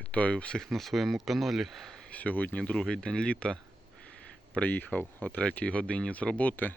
Вітаю всіх на своєму каналі. Сьогодні другий день літа. Приїхав о 3 годині з роботи.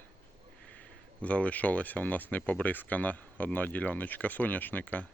Залишалася у нас не побризкана одна діляночка соняшника.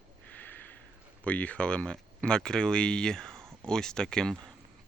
Поїхали ми, накрили її ось таким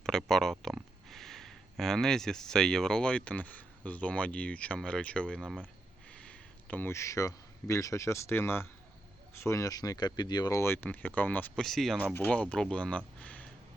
препаратом. Генезіс це євролайтинг з двома діючими речовинами. Тому що більша частина соняшника під євролайтинг, яка в нас посіяна, була оброблена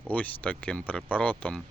ось таким препаратом.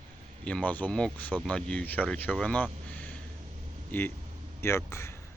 І мазомокс, одна діюча речовина. І як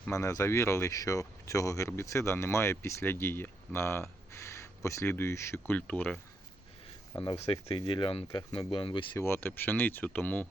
мене завірили, що цього гербіцида немає після дії на послідуючі культури. А на всіх цих ділянках ми будемо висівати пшеницю, тому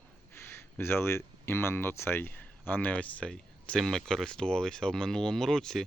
взяли іменно цей, а не ось цей. Цим ми користувалися в минулому році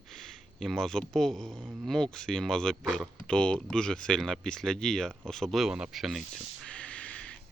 і мазопомокс, і мазопір, то дуже сильна післядія, особливо на пшеницю.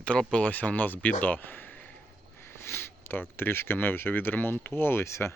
І трапилася в нас біда. Так, трішки ми вже відремонтувалися.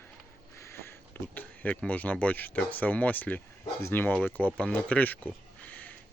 Тут, як можна бачити, все в маслі. Знімали клапанну кришку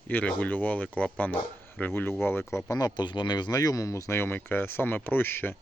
і регулювали клапана. Регулювали клапана, позвонив знайомому, знайомий каже, саме проще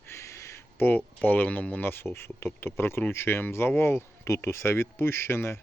по паливному насосу. Тобто прокручуємо завал, тут усе відпущене,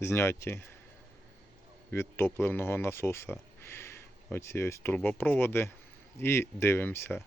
зняті від топливного насоса оці ось трубопроводи. І дивимося,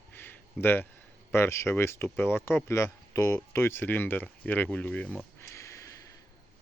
де перше виступила капля, то той циліндр і регулюємо.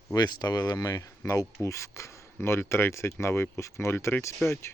Виставили ми на впуск 0,30 на випуск 0,35.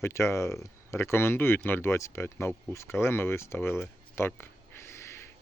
Хоча рекомендують 0,25 на впуск, але ми виставили так.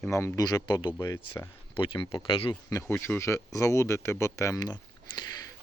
І нам дуже подобається. Потім покажу. Не хочу вже заводити, бо темно.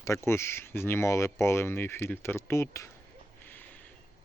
Також знімали паливний фільтр тут.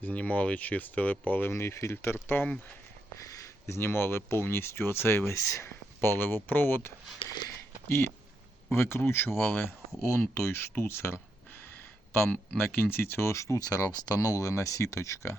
Знімали, чистили паливний фільтр там. Знімали повністю оцей весь паливопровод. І викручували он той штуцер. Там на кінці цього штуцера встановлена сіточка.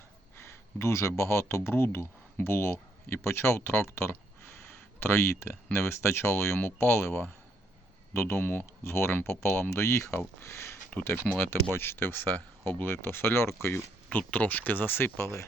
Дуже багато бруду було. І почав трактор троїти. Не вистачало йому палива. Додому з горем пополам доїхав. Тут, як можете бачити, все облито соляркою. Тут трошки засипали.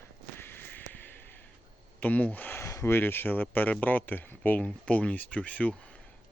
Тому вирішили перебрати повністю всю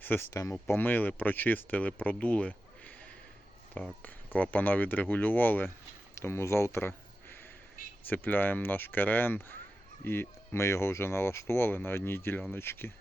систему. Помили, прочистили, продули. Так, клапана відрегулювали. Тому завтра цепляємо наш КРН і ми його вже налаштували на одній діляночці.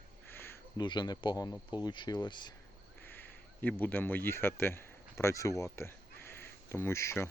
Дуже непогано вийшло. І будемо їхати працювати. Тому що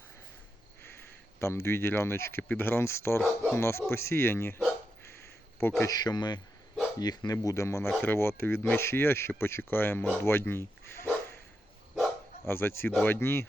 там дві діляночки під Star у нас посіяні. Поки що ми їх не будемо накривати від мишія, ще почекаємо два дні. А за ці два дні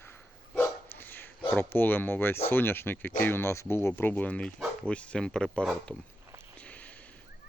прополимо весь соняшник, який у нас був оброблений ось цим препаратом.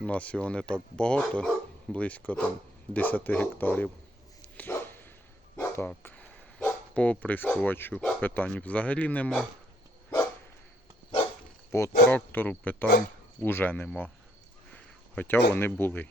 У нас його не так багато, близько там 10 гектарів. Так. По оприскувачу питань взагалі нема. По трактору питань уже нема. Хоча вони були.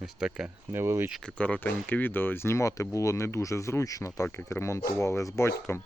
Ось таке невеличке коротеньке відео. Знімати було не дуже зручно, так як ремонтували з батьком.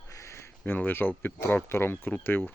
Він лежав під трактором, крутив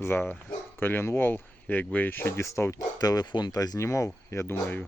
за колінвал. Якби я ще дістав телефон та знімав, я думаю,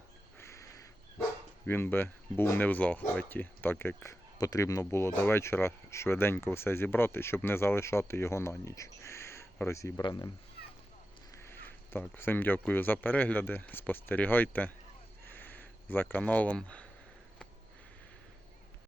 він би був не в захваті, так як потрібно було до вечора швиденько все зібрати, щоб не залишати його на ніч розібраним. Так, всім дякую за перегляди. Спостерігайте за каналом.